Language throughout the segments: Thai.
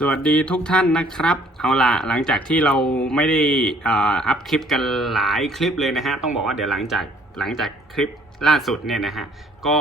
สวัสดีทุกท่านนะครับ เอาล่ะหลังจากที่เราไม่ได้อัพคลิปกันหลายคลิปเลยนะฮะ ต้องบอกว่าเดี๋ยวหลังจากหลังจากคลิปล่าสุดเนี่ยนะฮะ ก็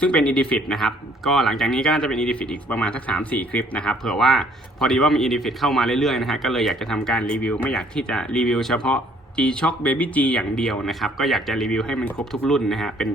ซึ่งเป็นอินดิฟิตนะครับ ก็หลังจากนี้ก็น่าจะเป็นอินดิฟิตอีกประมาณสักสามสี่คลิปนะครับ เผื่อว่าพอดีว่ามีอินดิฟิตเข้ามาเรื่อยๆนะฮะ ก็เลยอยากจะทำการรีวิว ไม่อยากที่จะรีวิวเฉพาะ G-Shock Baby G อย่างเดียวนะครับ ก็อยากจะรีวิวให้มันครบทุกรุ่นนะฮะเป็น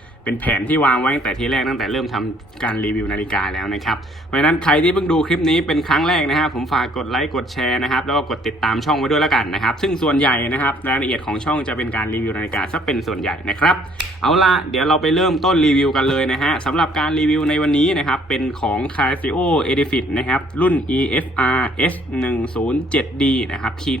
เป็นแผนที่วางไว้ตั้งแต่ทีแรกตั้งแต่เริ่มทำการรีวิวนาฬิกาแล้วนะครับเพราะฉะนั้นใครที่เพิ่งดูคลิปนี้เป็นครั้งแรกนะฮะผมฝากกดไลค์กดแชร์นะครับแล้วก็กดติดตามช่องไว้ด้วยแล้วกันนะครับซึ่งส่วนใหญ่นะครับรายละเอียดของช่องจะเป็นการรีวิวนาฬิกาซะเป็นส่วนใหญ่นะครับเอาละเดี๋ยวเราไปเริ่มต้นรีวิวกันเลยนะฮะสำหรับการรีวิวในวันนี้นะครับเป็นของ Casio Edifit นะครับรุ่น EFR S107D นะครับขีด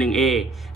1A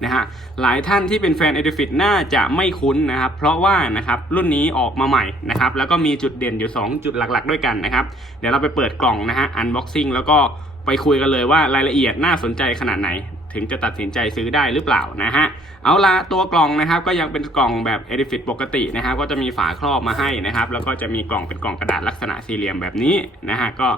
นะฮะหลายท่านที่เป็นแฟน Edifit น่าจะไม่คุ้นนะครับเพราะว่านะครับรุ่นนี้ออกมาใหม่นะครับแล้วก็มีจุดเด่นอยู่ 2 จุดหลักๆ ด้วยกันนะครับเดี๋ยวเราไปเปิดกล่องนะฮะ unboxing แล้วก็ไปคุยกันเลยว่ารายละเอียดน่าสนใจขนาดไหน ถึงจะตัดสินใจซื้อได้หรือเปล่านะฮะเอาละตัวกล่องนะครับก็ยังเป็นกล่องแบบ Edifit ปกตินะครับก็จะมีฝาครอบมาให้นะครับแล้วก็จะมีกล่องเป็นกล่องกระดาษลักษณะสี่เหลี่ยมแบบนี้นะฮะก็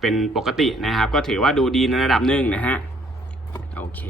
เป็นปกตินะครับก็ถือว่าดูดีในระดับหนึ่งนะฮะ โอเค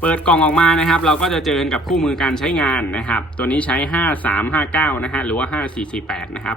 เปิดกล่องออกมานะครับ เราก็จะเจอกับคู่มือการใช้งานนะครับ ตัวนี้ใช้ 5359 นะฮะหรือว่า 5448 นะครับ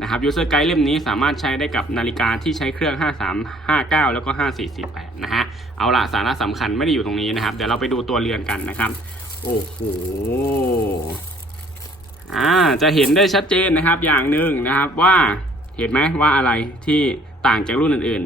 นะครับ User Guide เล่มนี้สามารถใช้ได้กับนาฬิกาที่ใช้เครื่อง 5359 แล้วก็ 5448 นะฮะเอาละสาระสำคัญไม่ได้อยู่ตรงนี้นะครับ เดี๋ยวเราไปดูตัวเรือนกันนะครับ โอ้โหอ่าจะเห็นได้ชัดเจนนะครับอย่างหนึ่งนะครับว่าเห็นไหมว่าอะไรที่ต่างจากรุ่นอื่น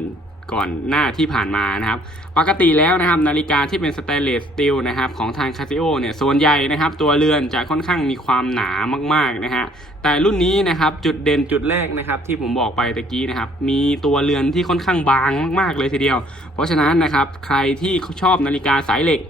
ก่อนหน้าที่ผ่านมานะครับ ปกติแล้วนะครับนาฬิกาที่เป็นสแตนเลสสตีลนะครับของทางคาซิโอเนี่ยส่วนใหญ่นะครับตัวเรือนจะค่อนข้างมีความหนามากๆนะฮะแต่รุ่นนี้นะครับจุดเด่นจุดแรกนะครับที่ผมบอกไปตะกี้นะครับมีตัวเรือนที่ค่อนข้างบางมาก ๆเลยทีเดียว เพราะฉะนั้นนะครับใครที่ชอบนาฬิกาสายเหล็ก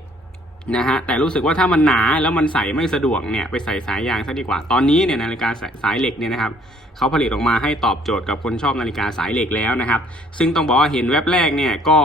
นะฮะแต่รู้สึกว่าถ้ามันหนาแล้วมันใส่ไม่สะดวกเนี่ยไปใส่สายยางซะดีกว่า ตอนนี้เนี่ยนาฬิกาสายเหล็กเนี่ยนะครับเขาผลิตออกมาให้ตอบโจทย์กับคนชอบนาฬิกาสายเหล็กแล้วนะครับ ซึ่งต้องบอกว่าเห็นแว็บแรกเนี่ยก็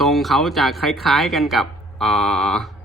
ทรงเขาจะคล้ายๆกันกับ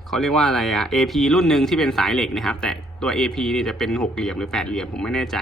เขาเรียกว่าอะไรอะ AP รุ่นหนึ่งที่เป็นสายเหล็กนะครับ แต่ตัว AP นี่จะเป็นหกเหลี่ยมหรือแปดเหลี่ยมผมไม่แน่ใจ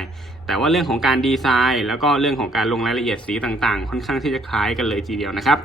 แต่ว่าเรื่องของการดีไซน์ แล้วก็เรื่องของการลงรายละเอียดสีต่างๆ ค่อนข้างที่จะคล้ายกันเลยทีเดียวนะครับ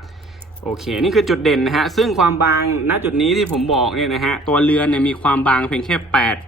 โอเค นี่คือจุดเด่นนะฮะ ซึ่งความบางณจุดนี้ที่ผมบอกเนี่ยนะฮะ ตัวเรือนเนี่ยมีความบางเพียงแค่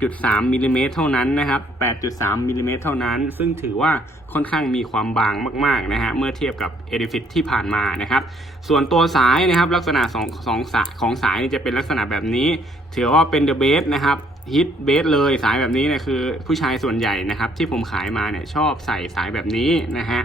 8.3มิลลิเมตรเท่านั้นนะครับ 8.3มิลลิเมตรเท่านั้น ซึ่งถือว่าค่อนข้างมีความบางมากๆนะฮะ เมื่อเทียบกับ e d i f i t ที่ผ่านมานะครับ ส่วนตัวสายนะครับ ลักษณะสองสองสายของสายจะเป็นลักษณะแบบนี้ ถือว่าเป็น the base นะครับฮิตเบสเลยสายแบบนี้เนี่ยคือผู้ชายส่วนใหญ่นะครับ ที่ผมขายมาเนี่ยชอบใส่สายแบบนี้นะฮะ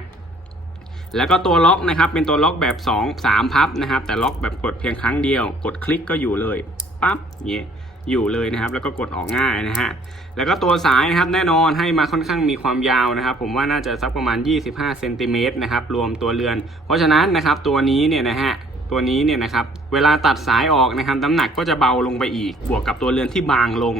แล้วก็ตัวล็อกนะครับเป็นตัวล็อกแบบ 2 3 พับนะครับ แต่ล็อกแบบกดเพียงครั้งเดียว กดคลิกก็อยู่เลยปั๊บอย่างเงี้ยอยู่เลยนะครับ แล้วก็กดออกง่ายนะฮะแล้วก็ตัวสายนะครับแน่นอนให้มาค่อนข้างมีความยาวนะครับ ผมว่าน่าจะสักประมาณ 25เซนติเมตรนะครับรวมตัวเรือน เพราะฉะนั้นนะครับตัวนี้เนี่ยนะฮะ ตัวนี้เนี่ยนะครับเวลาตัดสายออกนะครับน้ำหนักก็จะเบาลงไปอีก บวกกับตัวเรือนที่บางลง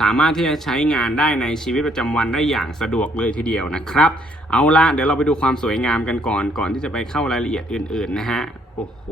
สามารถที่จะใช้งานได้ในชีวิตประจำวันได้อย่างสะดวกเลยทีเดียวนะครับ เอาละเดี๋ยวเราไปดูความสวยงามกันก่อนก่อนที่จะไปเข้ารายละเอียดอื่น ๆ นะฮะโอ้โห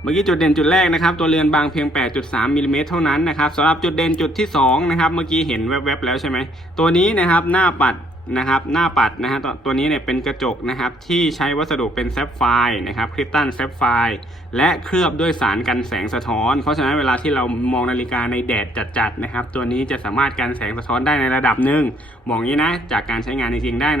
เมื่อกี้จุดเด่นจุดแรกนะครับตัวเรือนบางเพียง 8.3มิลลิเมตรเท่านั้นนะครับสำหรับจุดเด่นจุดที่2นะครับเมื่อกี้เห็นแวบๆแล้วใช่ไหมตัวนี้นะครับหน้าปัด นะครับหน้าปัดนะฮะตัวนี้เนี่ยเป็นกระจกนะครับที่ใช้วัสดุเป็นแซฟไฟร์นะครับคริสตัลแซฟไฟร์และเคลือบด้วยสารกันแสงสะท้อน เพราะฉะนั้นเวลาที่เรามองนาฬิกาในแดดจัดๆนะครับตัวนี้จะสามารถกันแสงสะท้อนได้ในระดับหนึ่งบอกงี้นะจากการใช้งานจริงๆได้ใ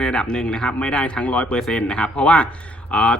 นระดับหนึ่งนะครับไม่ได้ทั้งร้อยเปอร์เซ็นต์นะครับเพราะว่า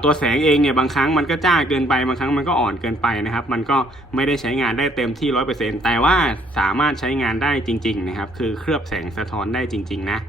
ตัวแสงเองเนี่ยบางครั้งมันก็จ้าเกินไปบางครั้งมันก็อ่อนเกินไปนะครับ มันก็ไม่ได้ใช้งานได้เต็มที่ร้อยเปอร์เซ็นต์แต่ว่าสามารถใช้งานได้จริงๆนะครับคือเคลือบแสงสะท้อนได้จริง ๆ นะ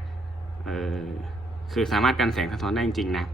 เออคือสามารถกันแสงสะท้อนได้จริงๆนะ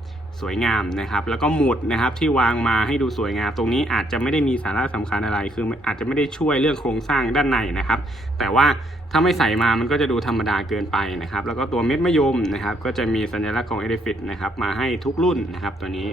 สวยงามนะครับ แล้วก็หมุดนะครับที่วางมาให้ดูสวยงาม ตรงนี้อาจจะไม่ได้มีสาระสำคัญอะไร คืออาจจะไม่ได้ช่วยเรื่องโครงสร้างด้านในนะครับ แต่ว่าถ้าไม่ใส่มามันก็จะดูธรรมดาเกินไปนะครับ แล้วก็ตัวเม็ดมะยมนะครับ ก็จะมีสัญลักษณ์ของ e d i f i t นะครับ มาให้ทุกรุ่นนะครับ ตัวนี้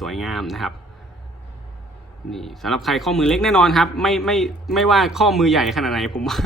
สวยงามนะครับนี่สำหรับใครข้อมือเล็กแน่นอนครับ ไม่ไม่ไม่ว่าข้อมือใหญ่ขนาดไหนผมว่า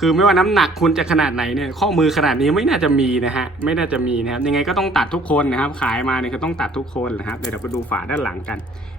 คือไม่ว่าน้ำหนักคุณจะขนาดไหนเนี่ยข้อมือขนาดนี้ไม่น่าจะมีนะฮะไม่น่าจะมีนะครับยังไงก็ต้องตัดทุกคนนะครับ ขายมาเนี่ยก็ต้องตัดทุกคนนะครับเดี๋ยวเราไปดูฝาด้านหลังกัน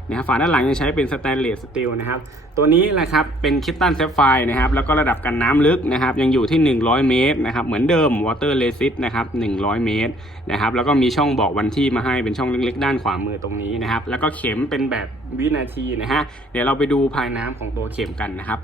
นะครับฝาด้านหลังยังใช้เป็นสแตนเลสสตีลนะครับตัวนี้แหละครับเป็นคิตตันเซฟไฟนะครับแล้วก็ระดับกันน้ำลึกนะครับยังอยู่ที่ 100 เมตรนะครับเหมือนเดิม Water Resist นะครับ100 เมตรนะครับแล้วก็มีช่องบอกวันที่มาให้เป็นช่องเล็กๆ ด้านขวามือตรงนี้นะครับแล้วก็เข็มเป็นแบบวินาทีนะฮะเดี๋ยวเราไปดูภายน้ำของตัวเข็มกันนะครับ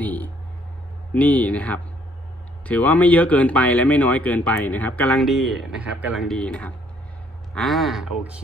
นี่ นี่นะครับ ถือว่าไม่เยอะเกินไปและไม่น้อยเกินไปนะครับกำลังดีนะครับกำลังดีนะครับอ่าโอเค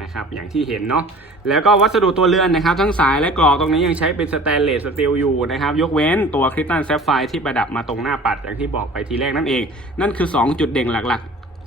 นะครับอย่างที่เห็นเนาะแล้วก็วัสดุตัวเรือนนะครับ ทั้งสายและกรอกตรงนี้ยังใช้เป็นสแตนเลสสตีลอยู่นะครับ ยกเว้นตัวคริสตัลแซฟไฟที่ประดับมาตรงหน้าปัดอย่างที่บอกไปทีแรกนั่นเอง นั่นคือ 2 จุดเด่นหลัก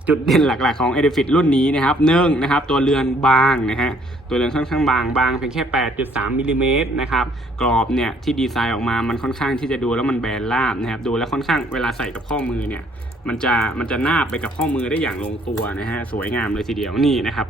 จุดเด่นหลักๆของ e d i f i t รุ่นนี้นะครับหนึ่งนะครับ ตัวเรือนบางนะฮะตัวเรือนค่อนข้างบางบางเพียงแค่ 8.3มิลลิเมตรนะครับกรอบเนี่ยที่ดีไซน์ออกมามันค่อนข้างที่จะดูแล้วมันแบนราบนะครับดูแล้วค่อนข้างเวลาใส่กับข้อมือเนี่ยมันจะมันจะนาบไปกับข้อมือได้อย่างลงตัวนะฮะสวยงามเลยทีเดียวนี่นะครับ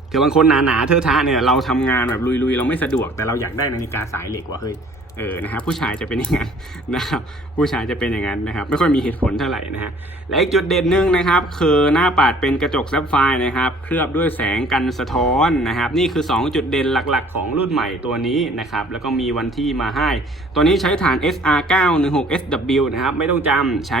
คือบางคนหนาๆเทอะทะเนี่ยเราทำงานแบบลุยๆ เราไม่สะดวกแต่เราอยากได้นาฬิกาสายเหล็กว่ะเฮ้ย เออนะครับผู้ชายจะเป็นอย่างนั้นนะครับผู้ชายจะเป็นอย่างนั้นนะครับ ไม่ค่อยมีเหตุผลเท่าไหร่นะฮะและอีกจุดเด่นหนึ่งนะครับ คือหน้าปัดเป็นกระจกแซฟไฟร์นะครับ เคลือบด้วยแสงกันสะท้อนนะครับ นี่คือ 2 จุดเด่นหลักๆ ของรุ่นใหม่ตัวนี้นะครับ แล้วก็มีวันที่มาให้ ตัวนี้ใช้ฐาน SR916SW นะครับ ไม่ต้องจำใช้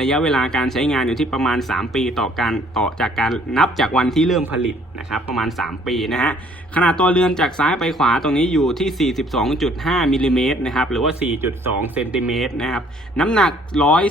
ระยะเวลาการใช้งานอยู่ที่ประมาณ 3 ปีต่อการต่อจากการนับจากวันที่เริ่มผลิตนะครับประมาณ 3 ปีนะฮะขนาดตัวเรือนจากซ้ายไปขวาตรงนี้อยู่ที่ 42.5มิลลิเมตรนะครับหรือว่า 4.2 เซนติเมตรนะครับน้ำหนัก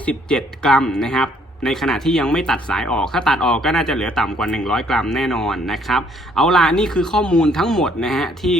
117 กรัมนะครับในขณะที่ยังไม่ตัดสายออก ถ้าตัดออกก็น่าจะเหลือต่ำกว่า 100 กรัมแน่นอนนะครับ เอาล่ะนี่คือข้อมูลทั้งหมดนะฮะที่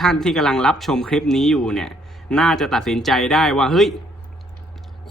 ท่านที่กำลังรับชมคลิปนี้อยู่เนี่ย น่าจะตัดสินใจได้ว่าเฮ้ย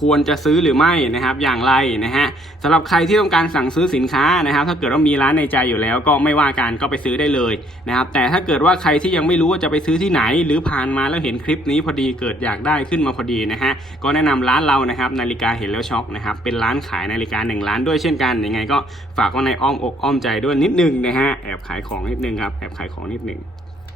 ควรจะซื้อหรือไม่นะครับอย่างไรนะฮะสำหรับใครที่ต้องการสั่งซื้อสินค้านะครับ ถ้าเกิดว่ามีร้านในใจอยู่แล้ว ก็ไม่ว่ากันก็ไปซื้อได้เลยนะครับ แต่ถ้าเกิดว่าใครที่ยังไม่รู้ว่าจะไปซื้อที่ไหน หรือผ่านมาแล้วเห็นคลิปนี้พอดีเกิดอยากได้ขึ้นมาพอดีนะฮะก็แนะนำร้านเรานะครับนาฬิกาเห็นแล้วช็อกนะครับเป็นร้านขายนาฬิกาหนึ่งร้านด้วยเช่นกันยังไงก็ฝากไว้ในอ้อมอกอ้อมใจด้วยนิดนึงนะฮะแอบขายของนิดนึงครับแอบขายของนิดนึง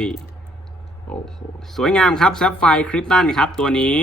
นี่โอ้โหสวยงามครับ Sapphire Krypton ครับตัวนี้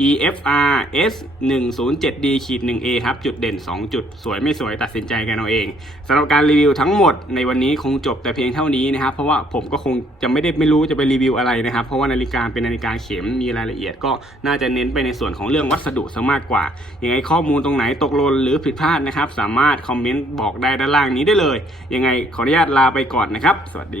EFR S 1 0 7 D ขีด 1 A ครับ จุดเด่น 2 จุด สวยไม่สวยตัดสินใจกันเอาเองสำหรับการรีวิวทั้งหมดในวันนี้คงจบแต่เพียงเท่านี้นะครับ เพราะว่าผมก็คงจะไม่ได้ไม่รู้จะไปรีวิวอะไรนะครับ เพราะว่านาฬิกาเป็นนาฬิกาเข็มมีรายละเอียดก็น่าจะเน้นไปในส่วนของเรื่องวัสดุซะมากกว่ายังไงข้อมูลตรงไหนตกหล่นหรือผิดพลาดนะครับ สามารถคอมเมนต์บอกได้ด้านล่างนี้ได้เลย ยังไงขออนุญาตลาไปก่อนนะครับ สวัสดี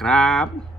ครับ